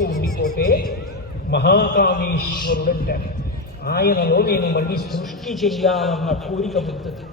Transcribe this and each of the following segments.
మనస్సు ఉండిపోతే మహాకామేశ్వరుడు అంటారు ఆయనలో నేను మళ్ళీ సృష్టి చెయ్యాలన్న కోరిక పుట్టుతుంది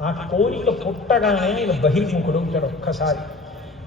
ఆ కోరిక పుట్టగానే ఆయన బహిర్ముఖుడు ఉంటాడు ఒక్కసారి.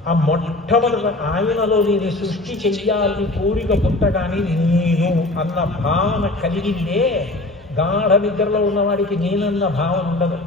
ఆ మొట్టమొదటి ఆయనలో నేను సృష్టి చెయ్యాలని కోరిక పుట్టగానే నేను అన్న భావన కలిగిందే గాఢ నిద్రలో ఉన్నవాడికి నేనన్న భావం ఉండదు.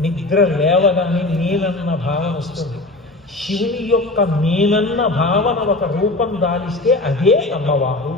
నిద్ర లేవగానే నేనన్న భావన వస్తుంది. శివుని యొక్క మేనన్న భావన ఒక రూపం దాలిస్తే అదే అమ్మవారు.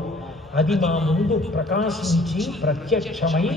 అది మా ముందు ప్రకాశించి ప్రత్యక్షమై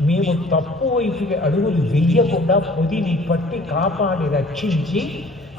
మేము తప్పు వైపుకి అడుగులు వెయ్యకుండా పొదిని పట్టి కాపాడి రక్షించి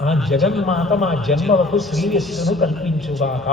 ఆ జగన్మాత మా జన్మలకు శ్రీయస్సును కల్పించుగాక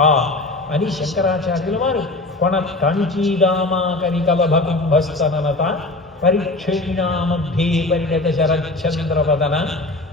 అని శంకరాచార్యుల వారు కొన కాంచీదామాకరి కలభకుంభస్తనత పరిక్షీణా మధ్యే పరిణత శరచంద్రవదన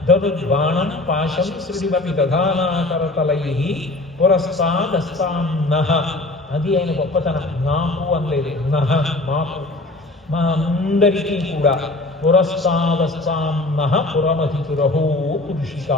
దరుద్బాణం పాశం శ్రీమతి దధానాకరతలై పురస్తాదస్తాం నహ అది ఆయన గొప్పతనం. నాకు అనలేదు. నహ మాకు. మా అందరికీ కూడా పురస్తాదస్తాం నహ పురమధితురహో పురుషిక.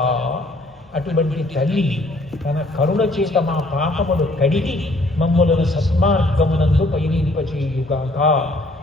అటువంటి తల్లి తన కరుణ చేత మా పాపములు కడిగి మమ్ములను సన్మార్గమునందు పయనింపచేయుగాక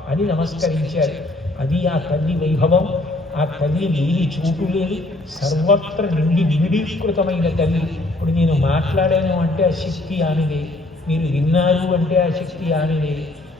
అని నమస్కరించారు. అది ఆ తల్లి వైభవం. ఆ తల్లి లేని చోటు లేదు సర్వత్ర నిండి నిండీకృతమైన తల్లి ఇప్పుడు నేను మాట్లాడాను అంటే ఆ శక్తి ఆమెదే మీరు విన్నారు అంటే ఆ శక్తి ఆమెదే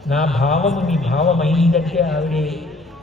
నా భావము మీ భావమైందంటే ఆవిడే.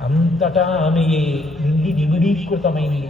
అంతటా ఆమెయే నిండి నిమిడీకృతమైంది.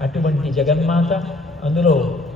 అటువంటి జగన్మాత అందులో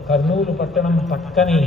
కర్నూలు పట్టణం పక్కనే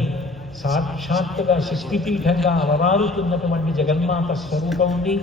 సాక్షాత్తుగా శక్తిపీఠంగా అవరారుతున్నటువంటి జగన్మాత స్వరూపం ఉంది.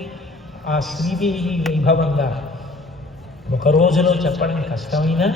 ఆ శ్రీదేవి వైభవంగా. ఒక రోజులో చెప్పడం కష్టమైనా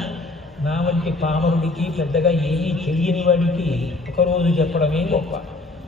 నా వంటి పామరుడికి పెద్దగా ఏమీ తెలియని వాడికి ఒకరోజు చెప్పడమే గొప్ప.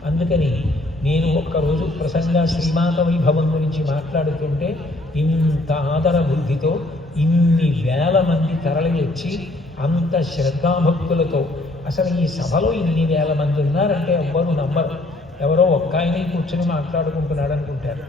అందుకని నేను ఒక్కరోజు ప్రసంగా శ్రీమాత వైభవం గురించి మాట్లాడుతుంటే ఇంత ఆదర బుద్ధితో ఇన్ని వేల మంది తరలి వచ్చి అంత శ్రద్ధాభక్తులతో అసలు ఈ సభలో ఇన్ని వేల మంది ఉన్నారంటే ఎవ్వరు నమ్మరు. ఎవరో ఒక్క ఆయనే కూర్చొని మాట్లాడుకుంటున్నాడు అనుకుంటారు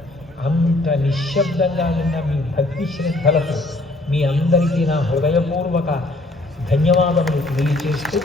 అంత నిశ్శబ్దంగా ఉన్న మీ భక్తి శ్రద్ధలకు మీ అందరికీ నా హృదయపూర్వక ధన్యవాదములు తెలియచేస్తూ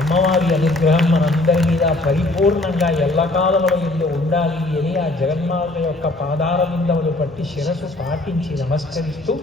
అమ్మవారి అనుగ్రహం మనందరి మీద పరిపూర్ణంగా ఎల్లకాలముల ఎందు ఉండాలి అని ఆ జగన్మాత యొక్క పాదాల విందములు పట్టి శిరసు పాటించి నమస్కరిస్తూ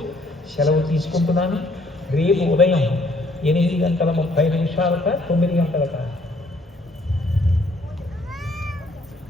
సెలవు తీసుకుంటున్నాను. రేపు ఉదయం ఎనిమిది గంటల ముప్పై నిమిషాలక తొమ్మిది గంటలక.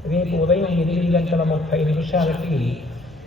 రేపు ఉదయం ఎనిమిది గంటల ముప్పై నిమిషాలకి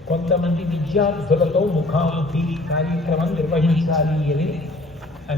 కొంతమంది విద్యార్థులతో ముఖాముఖి కార్యక్రమం నిర్వహించాలి అని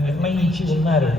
నిర్ణయించి ఉన్నారు.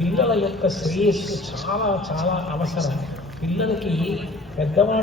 పిల్లల యొక్క శ్రేయస్సు చాలా చాలా అవసరం. పిల్లలకి పెద్దవాళ్ళు